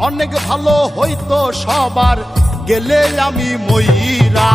অনেক ভালো হইতো সবার গেলে আমি ময়রা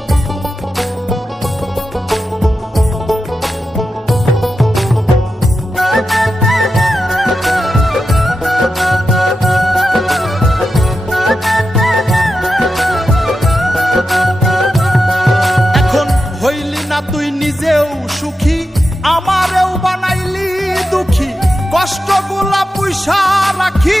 কষ্টগুলা পয়সা রাখি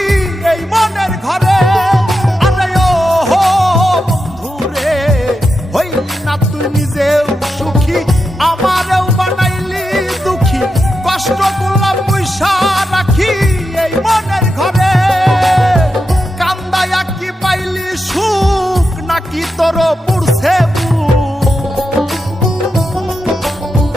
এই মনের ঘরে। আরে ও হো বন্ধু রে হইলি না তুই নিজেও সুখী।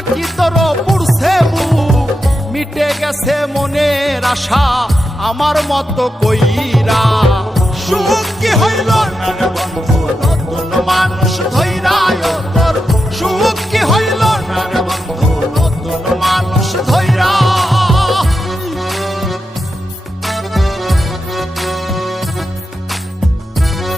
নাকি তোর পুরছে মিটে গেছে মনের আশা আমার মতো কইরা।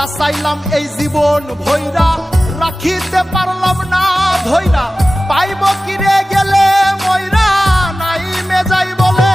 যা চাইলাম এই জীবন ভৈরা, রাখিতে পারলাম না ধৈরা। পাইব কিরে গেলে ময়রা, নাই মে মেজাই বলে।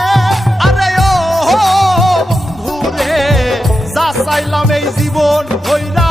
আরে ও হো বন্ধু রে যা চাইলাম এই জীবন ভৈরা,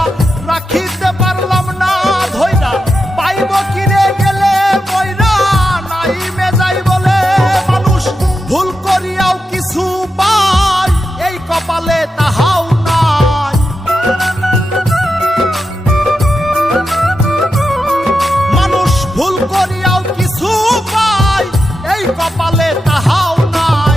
রাখিতে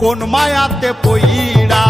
কোন মায়াতে পইরা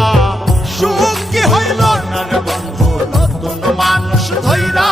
সুখ কি হইল না রে বন্ধু? নতুন মানুষ ধৈরা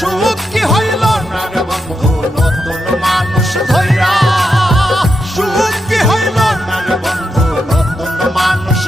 সুখ কি হইল না বন্ধু? নতুন মানুষ ধৈরা সুখ কি হইল না বন্ধু? নতুন মানুষ